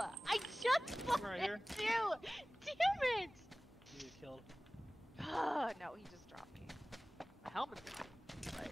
I just Come right here. you! Damn it! You get killed. Ah, no, he just dropped me. My helmet's right.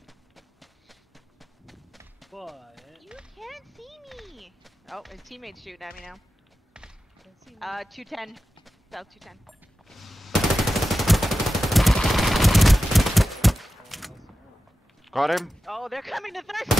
But You can't see me! Oh, his teammate's shooting at me now. can't see me. Uh, 210. South 210. Got him. Oh, they're coming to thirst!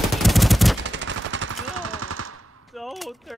no, no, thir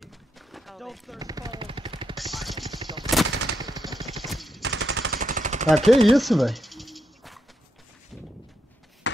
Ah, que isso, velho?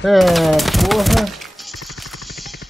É, porra.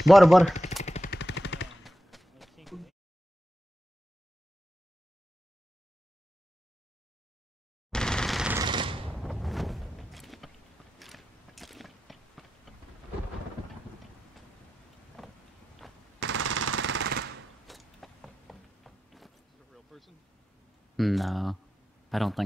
Bora, bora.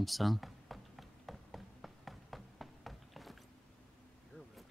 Think so. You're a real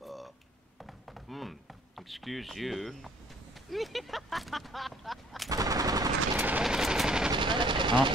person. Hmm. Excuse you. Oh.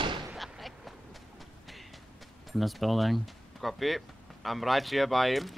In this building. Copy. I'm right here by him.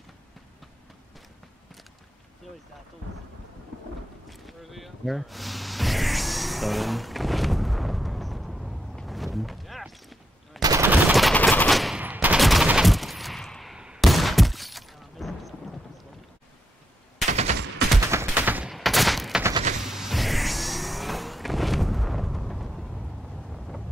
He always that those. Where is he? Here. Building.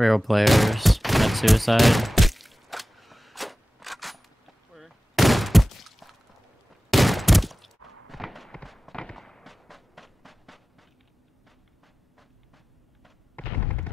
Real players. At suicide. Where?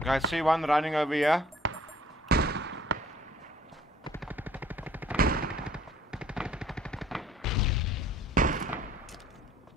I see one running over here.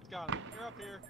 Got him. You're up here.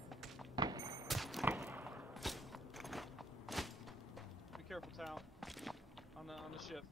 Careful, Tal. On the on the ship.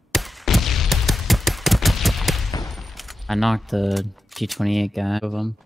I knocked the T28 guy out of him.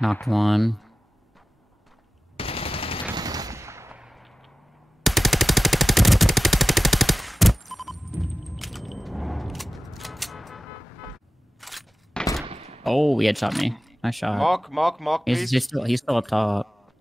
Knocked one. Oh, he headshot me. Nice shot. Mark, mark, mark, He's, please. he's still he's still up top.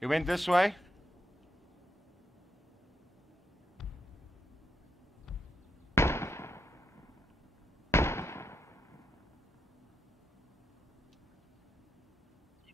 He went this way.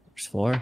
There's four.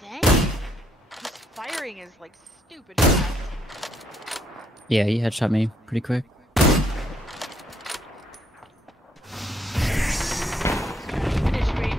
Dang! His firing is like stupid fast. Yeah, he headshot me pretty quick. Finish me.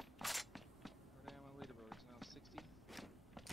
Where am I leaderboard? It's now 60.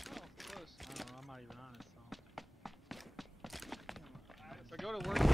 Oh, close. I don't know. I'm not even on it, so. If I go to work, like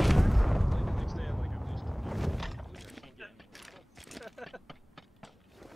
the next day, I'm like, I'm just. I can't get anywhere.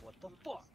what the fuck?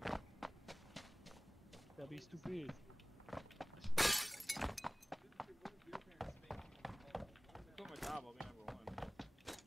That'd be stupid. Quit my job, I'll be number one. I quit.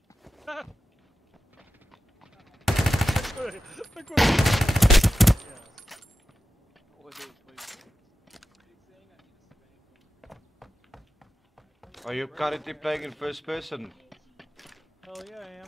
Yeah. All I do is play Are you currently playing in first person? Hell yeah, I am.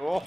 Oh,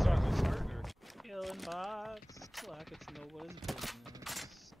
Start to start or killing bots like it's nobody's business.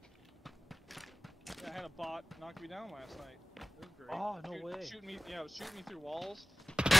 Yeah, I had a bot knock me down last night. It was great. Oh, no Shoot- way. Shooting me, yeah, it was shooting me through walls. and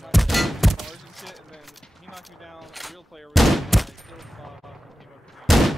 knocked me down through cars and shit, and then he knocked me down. A real player, real player, I killed the bot, and came up to me.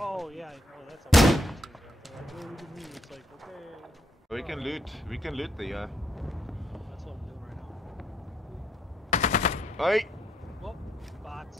Oh yeah. Oh, that's a lot of teams right there. Like, oh, look at me. It's like okay. We can loot. We can loot the uh. That's what I'm doing right now. Hey, Whoop. Bots.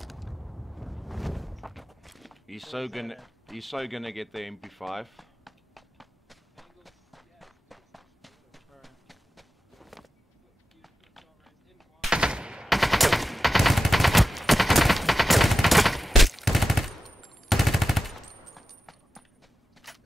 He's so gonna. He's so gonna get the MP5.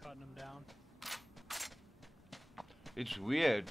Cutting them down. It's weird.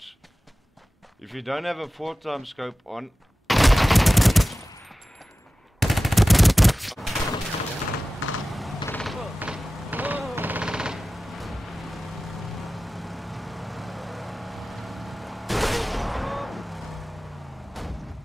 If you don't have a four time scope on, Whoa. Whoa.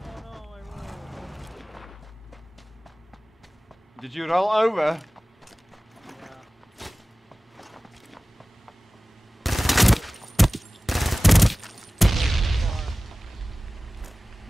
Oh no, I rolled. Did you roll over? Yeah.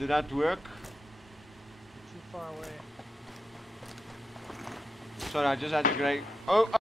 Did that work? Too far away. Sorry, I just had to grab. Oh! uh,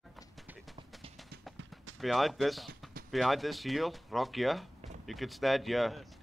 Behind this, behind this hill, rock here. You could stand here. This.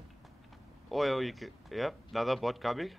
Oil, you could. Yep, another bot coming.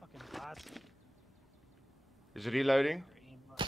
Fucking bots. Is reloading. Your aim button.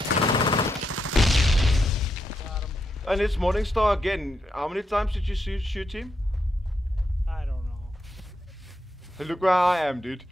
Got 'em. And it's Morningstar again. How many times did you shoot, shoot him? I don't know. Look where I am, dude.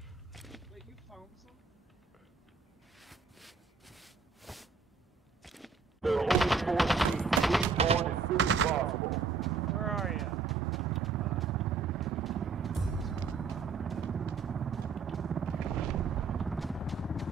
Where are you?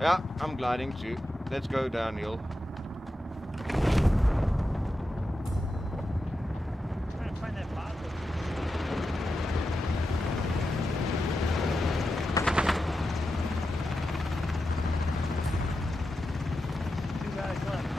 Yeah, I'm gliding too. Let's go downhill.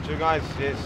Two guys, yes.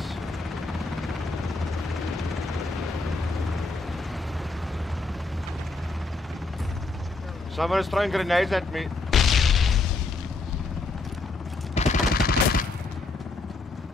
Someone is throwing grenades at me.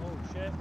Oh shit.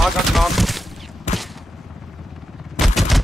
I got knocked.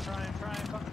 Trying, trying. fuck-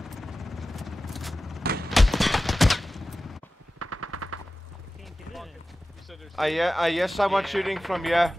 Can't get in. You said there's I hear, I hear someone shooting from here.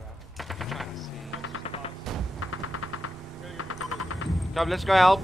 Come, let's go help.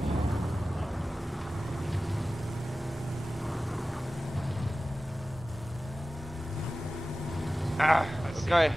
Ah, okay.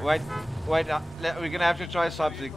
Wait, wait, uh, we're gonna have to try something.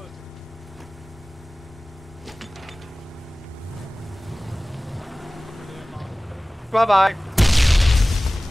Bye bye.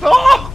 Oh!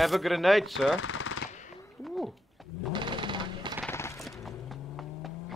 Have a grenade, sir? Ooh. I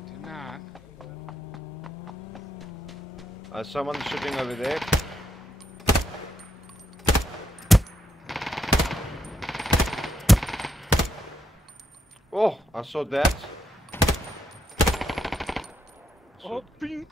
do not. Uh, someone sitting over there. Oh, I saw that. Oh, bing.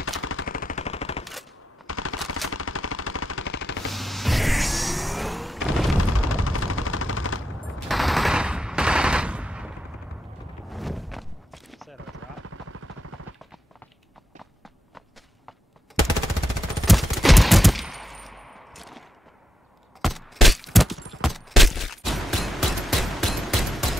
Is that a drop?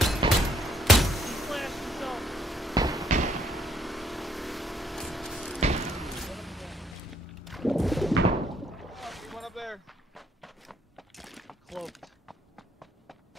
He flashed himself. Oh, he went up there. Cloaked.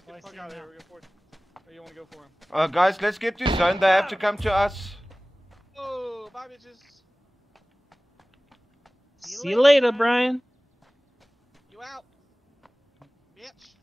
Oh, Get the fuck out of here. We go for it. Or you want to go for him? Uh, guys, let's get this zone. They have to come to us. Oh, bye bitches. See you later, Brian. You out. Bitch.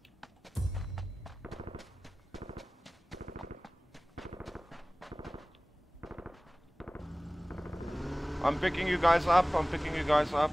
I'm picking you guys up. I'm picking you guys up.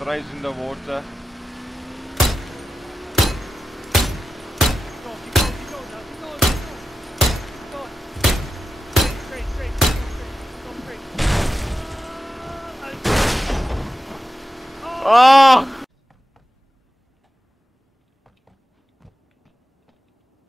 Strays in the water. Oh!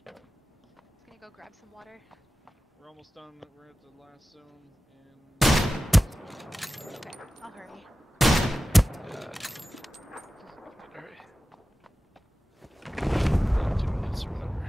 Just gonna go grab some water. We're almost done. We're at the last zone. Okay, I'll hurry. Two minutes or whatever.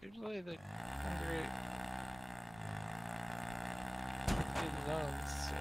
Usually they congregate in zones. So.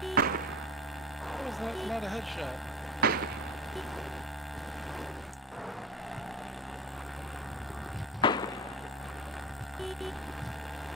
How is that not a headshot?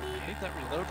I hate that reload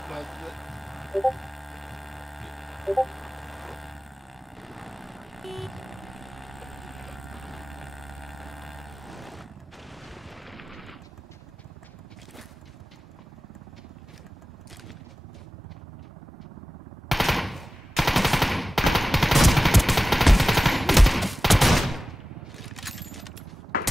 button.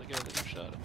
The guy that you shot him.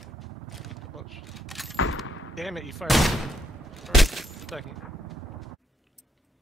A. Damn it, you fired. First, second.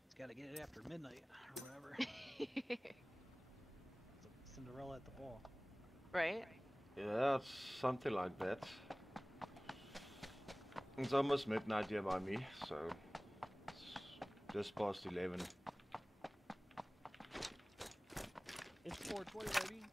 It's gotta get it after midnight or whatever. Cinderella at the ball. right? Yeah, it's something like that. It's almost midnight here by me, so it's just past 11. It's 420, baby.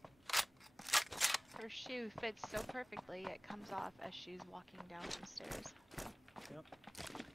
Her shoe fits so perfectly it comes off as she's walking down some stairs. Yep.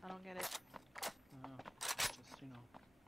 I don't get it. Uh, just, you know.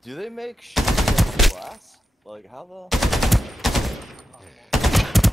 Do they make shoes out of glass? Like how the?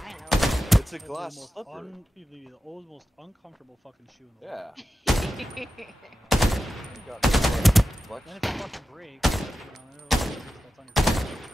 I know. It's a That's glass the most slipper. un- the the old, most uncomfortable fucking shoe in the Yeah. world. You got no, flex- Then if you fucking break, you know, that's on your foot.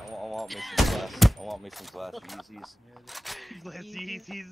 I want, I want me some glass. I want me some glass Yeezys. Yeah, just- Let's see, he's, he's.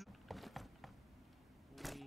We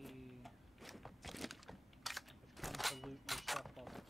have come to loot your stuff bubbles.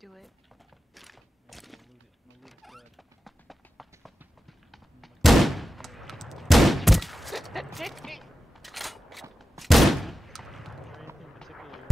Do it. Yeah, we'll loot it. We'll loot it good. Like- Is there anything particular?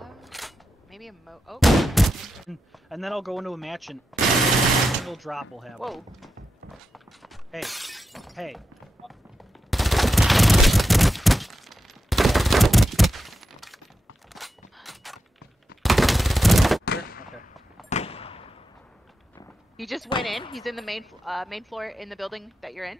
Um, maybe a mo. Oh. And then I'll go into a match and single drop will happen. Whoa. Hey, hey. Okay. He just went in. He's in the main uh, main floor in the building that you're in.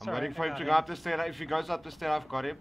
I'm Sorry, waiting for him got to him. go up the stair. If he goes up the stair, I've got him.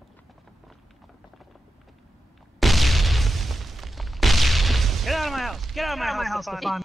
Get out of my house! Get out of my house, Stefan!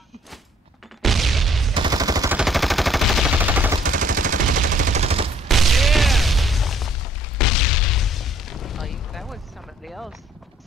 Oh, you, that was somebody else.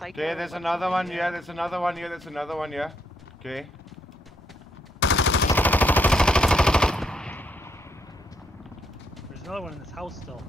Psycho. Okay, there's another one name? here. There's another one here. There's another one here. Okay. There's another one in this house still.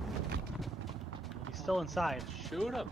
He's still inside. Shoot him.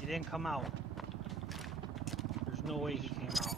He didn't come out. There's no way he came out.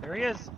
There he is.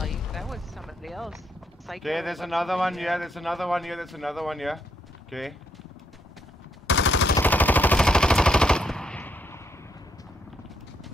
Oh, you, that was somebody else. Psycho. Okay, there's what's another one name? here. There's another one here. There's another one here. Okay.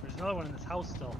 There's another one in this house still.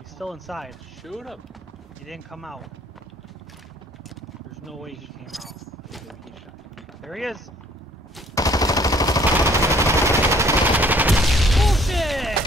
He's still inside. Shoot him. He didn't come out. There's no way he came out. There he is. Bullshit!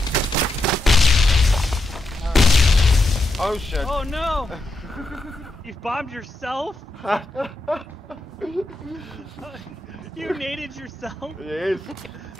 Oh shit. Oh no! you bombed yourself? you naded yourself? yes.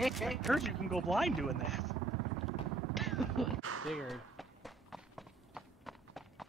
I heard you can go blind doing that. Figured.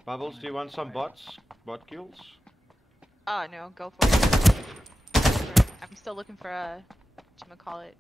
Bubbles, do you want some bots? Bot kills? Oh no, go for it. I'm still looking for a, call it,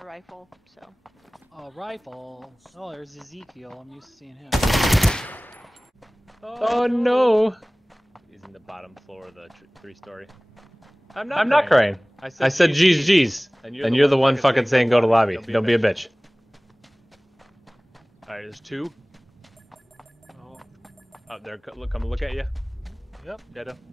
a rifle. So. Oh, rifles. Oh, there's Ezekiel. I'm used to seeing him. Oh, oh no! He's in the bottom floor of the three-story. I'm not. I'm not crying. I I said G's G's. And And you're the one fucking saying go to lobby. Don't be a bitch. All right, there's two. Oh, Up there, look, come look at you. Yep. Ditto.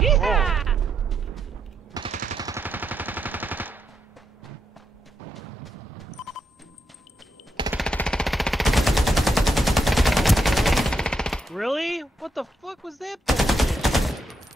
gotcha. Really? What the fuck was that bullshit?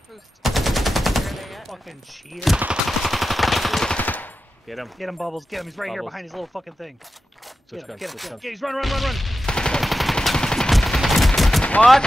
Boost. Where are they at? Fucking cheater. Get him. Get him, Bubbles. Get him. He's right here behind his little fucking thing. Switch Get him. guns. Get him. Get him. guns. Get he's run, run, run, run. What?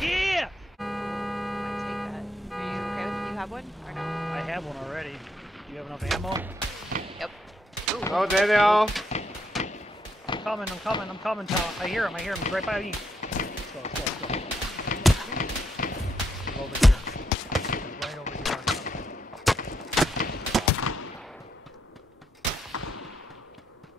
Yeah! Might. Are you okay with it? You have one or no? I have one already. Do you have enough ammo? Yep. Oh, there they are. I'm coming, I'm coming, I'm coming, Tom. I hear him, I hear him. He's right by me. Let's go, let's go, let's go. Over here. He's right over here.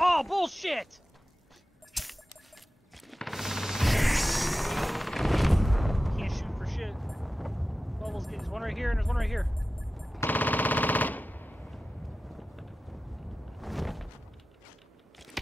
Oh, bullshit! Can't shoot for shit. Bubbles, there's one right here and there's one right here. Where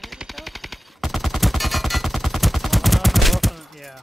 did it go? One on the roof and- yeah.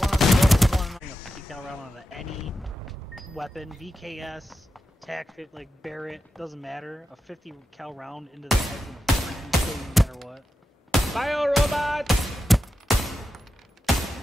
One on the roof and one on the 50 cal round on any weapon, VKS, TAC, like Barrett, doesn't matter. A 50 cal round into the head will kill you no matter what. Bio robot.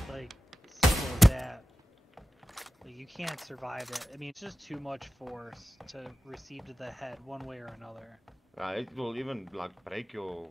Like, simple as that. Like, you can't survive it. I mean, it's just too much force to receive to the head one way or another. Uh, it will even like break your.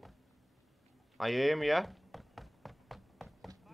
I hear him, yeah?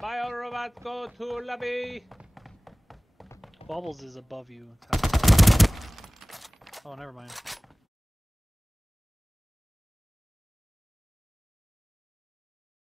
Bio robot, go to lobby. Bubbles is above you. Oh, never mind.